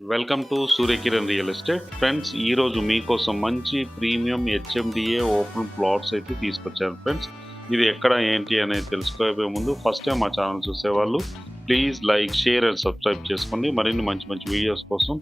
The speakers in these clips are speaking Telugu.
Welcome to Suryakiran real estate. Friends ఈరోజు మీకోసం మంచి ప్రీమియం హెచ్ఎండిఏ ఓపెన్ ప్లాట్స్ అయితే తీసుకొచ్చాను ఫ్రెండ్స్. ఇది ఎక్కడ ఏంటి అనేది తెలుసుకోబోయే ముందు ఫస్ట్ టైం మా ఛానల్ చూసేవాళ్ళు please like share and subscribe చేసుకోండి. మరిన్ని మంచి మంచి వీడియోస్ కోసం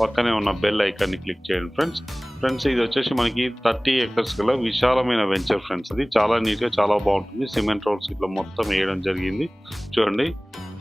పక్కనే ఉన్న బెల్ ఐకాన్ని క్లిక్ చేయండి ఫ్రెండ్స్. ఫ్రెండ్స్ ఇది వచ్చేసి మనకి థర్టీ ఎకర్స్ గల విశాలమైన వెంచర్ ఫ్రెండ్స్. అది చాలా నీట్గా చాలా బాగుంటుంది. సిమెంట్ రోడ్స్ ఇట్లా మొత్తం వేయడం జరిగింది. చూడండి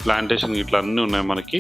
ప్లాంటేషన్ ఇట్లా అన్నీ ఉన్నాయి మనకి.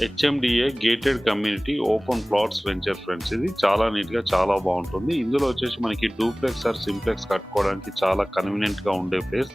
HMDA gated community open plots venture friends ఇది చాలా నీట్గా చాలా బాగుంటుంది. ఇందులో వచ్చేసి మనకి డూప్లెక్స్ ఆర్ సింప్లెక్స్ కట్టుకోవడానికి చాలా కన్వీనియంట్గా ఉండే ప్లేస్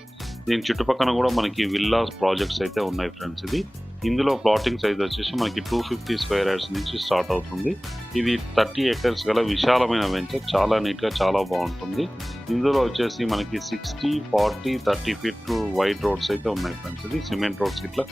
దీని చుట్టుపక్కన కూడా మనకి విల్లాస్ ప్రాజెక్ట్స్ అయితే ఉన్నాయి ఫ్రెండ్స్ ఇది. ఇందులో ప్లాటింగ్ సైజ్ వచ్చేసి మనకి టూ ఫిఫ్టీ స్క్వేర్ యార్డ్స్ నుంచి స్టార్ట్ అవుతుంది. ఇది థర్టీ ఎకర్స్ గల విశాలమైన వెంచర్ చాలా నీట్గా చాలా బాగుంటుంది. ఇందులో వచ్చేసి మనకి sixty forty thirty feet wide roads అయితే ఉన్నాయి ఫ్రెండ్స్ ఇది సిమెంట్ రోడ్స్ ఇట్లా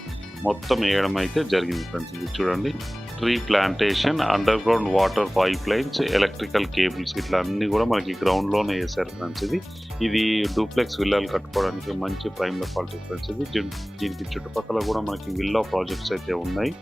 మొత్తం వేయడం అయితే జరిగింది ఫ్రెండ్స్ ఇది చూడండి. Tree plantation underground water pipelines electrical cables ఇట్లా అన్ని కూడా మనకి గ్రౌండ్లోనే వేసారు ఫ్రెండ్స్ ఇది. ఇది డూప్లెక్స్ విల్లాలు కట్టుకోవడానికి మంచి ప్రైమ్ లొకాలిటీ ఫ్రెండ్స్ ఇది దీనికి చుట్టుపక్కల కూడా మనకి విల్లా ప్రాజెక్ట్స్ అయితే ఉన్నాయి.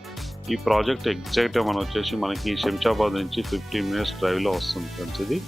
ఈ ప్రాజెక్ట్ ఎగ్జాక్ట్ మనం వచ్చేసి మనకి శంషాబాద్ నుంచి ఫిఫ్టీన్ మినిట్స్ డ్రైవ్లో వస్తుంది ఫ్రెండ్స్ ఇది.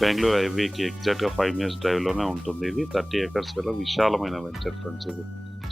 బెంగళూరు హైవేకి ఎగ్జాక్ట్గా ఫైవ్ మినిట్స్ డ్రైవ్లోనే ఉంటుంది ఇది. థర్టీ ఎకర్స్ గల విశాలమైన వెంచర్ ఫ్రెండ్స్ ఇది.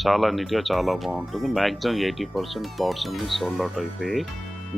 చాలా నీట్గా చాలా బాగుంటుంది. మ్యాక్సిమం ఎయిటీ పర్సెంట్ ప్లాట్స్ అన్ని సోల్డ్ అవుట్ అయిపోయాయి.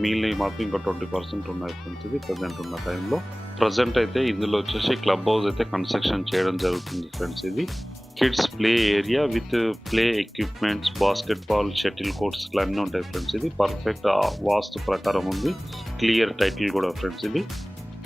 మిగిలిన మాత్రం ఇంకా ట్వంటీ పర్సెంట్ ఉన్నాయి ఫ్రెండ్స్ ఇది ప్రజెంట్ ఉన్న టైంలో ప్రజెంట్ అయితే ఇందులో వచ్చేసి క్లబ్ హౌస్ అయితే కన్స్ట్రక్షన్ చేయడం జరుగుతుంది ఫ్రెండ్స్ ఇది. Kids play area with play equipments basketball shuttle courts ఇట్లా అన్నీ ఉంటాయి ఫ్రెండ్స్ ఇది. పర్ఫెక్ట్ వాస్తు ప్రకారం ఉంది. క్లియర్ టైటిల్ కూడా ఫ్రెండ్స్ ఇది.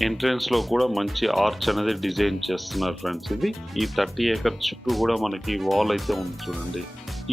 ఎంట్రన్స్లో కూడా మంచి ఆర్చ్ అనేది డిజైన్ చేస్తున్నారు ఫ్రెండ్స్ ఇది ఈ థర్టీ ఏకర్ చుట్టూ కూడా మనకి వాల్ అయితే ఉంది చూడండి.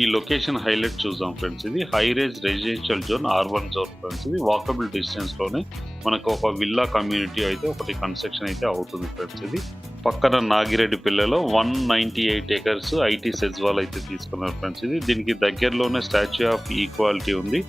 ఈ లొకేషన్ హైలైట్ చూద్దాం ఫ్రెండ్స్ ఇది high rise residential zone R one zone friends ఇది వాకబుల్ డిస్టెన్స్లోనే మనకు ఒక విల్లా కమ్యూనిటీ అయితే ఒకటి కన్స్ట్రక్షన్ అయితే అవుతుంది ఫ్రెండ్స్ ఇది పక్కన నాగిరెడ్డి పిల్లలో one ninety eight acres IT సెజ్వాల్ అయితే తీసుకున్నారు ఫ్రెండ్స్ ఇది దీనికి దగ్గరలోనే స్టాచ్యూ ఆఫ్ ఈక్వాలిటీ ఉంది.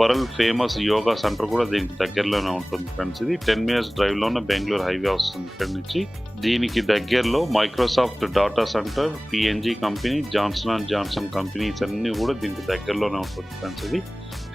వరల్డ్ ఫేమస్ యోగా సెంటర్ కూడా దీనికి దగ్గరలోనే ఉంటుంది ఫ్రెండ్స్. ఇది టెన్ మినిట్స్ డ్రైవ్లోనే బెంగళూరు హైవే వస్తుంది ఇక్కడ నుంచి. దీనికి దగ్గరలో Microsoft data centre PNG company Johnson and Johnson companies అన్ని కూడా దీనికి దగ్గరలోనే ఉంటుంది ఫ్రెండ్స్ ఇది.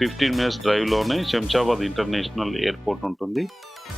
ఫిఫ్టీన్ మినిట్స్ డ్రైవ్లోనే శంషాబాద్ ఇంటర్నేషనల్ ఎయిర్పోర్ట్ ఉంటుంది.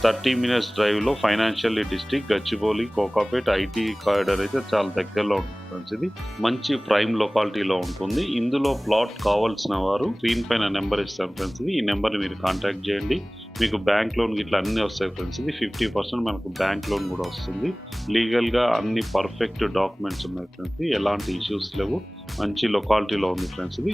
థర్టీ మినిట్స్ డ్రైవ్లో financial district Gachibowli Kokapet IT corridor అయితే చాలా దగ్గరలో ఉంటుంది ఫ్రెండ్స్ ఇది. మంచి ప్రైమ్ లొకాలిటీలో ఉంటుంది. ఇందులో ప్లాట్ కావాల్సిన వారు స్క్రీన్ పైన నెంబర్ ఇస్తాను ఫ్రెండ్స్ ఇది. ఈ నెంబర్ని మీరు కాంటాక్ట్ చేయండి. మీకు బ్యాంక్ లోన్ ఇట్లా అన్ని వస్తాయి ఫ్రెండ్స్ ఇది. ఫిఫ్టీ పర్సెంట్ మనకు బ్యాంక్ లోన్ కూడా వస్తుంది. లీగల్గా అన్ని పర్ఫెక్ట్ డాక్యుమెంట్స్ ఉన్నాయి ఫ్రెండ్స్ ఎలాంటి ఇష్యూస్ లేవు. మంచి లొకాలిటీలో ఉంది ఫ్రెండ్స్ ఇది.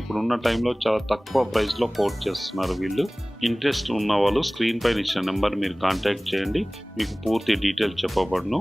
ఇప్పుడు ఉన్న టైంలో చాలా తక్కువ ప్రైస్లో పోర్ట్ చేస్తున్నారు వీళ్ళు. ఇంట్రెస్ట్ ఉన్న వాళ్ళు స్క్రీన్ పైన ఇచ్చిన నెంబర్ మీరు కాంటాక్ట్ చేయండి. మీకు పూర్తి డీటెయిల్స్ చెప్పబడను.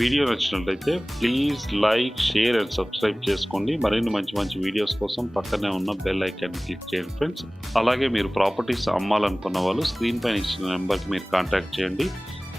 వీడియో నచ్చినట్లయితే please like share and subscribe చేసుకోండి. మరిన్ని మంచి మంచి వీడియోస్ కోసం పక్కనే ఉన్న బెల్ ఐకాన్ క్లిక్ చేయండి ఫ్రెండ్స్ అలాగే మీరు ప్రాపర్టీస్ అమ్మాలనుకున్న వాళ్ళు స్క్రీన్ పైన ఇచ్చిన నెంబర్కి మీరు కాంటాక్ట్ చేయండి.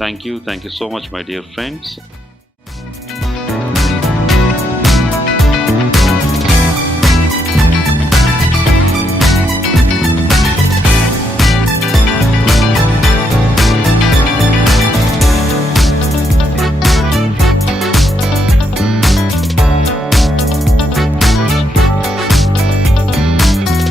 Thank you thank you so much my dear friends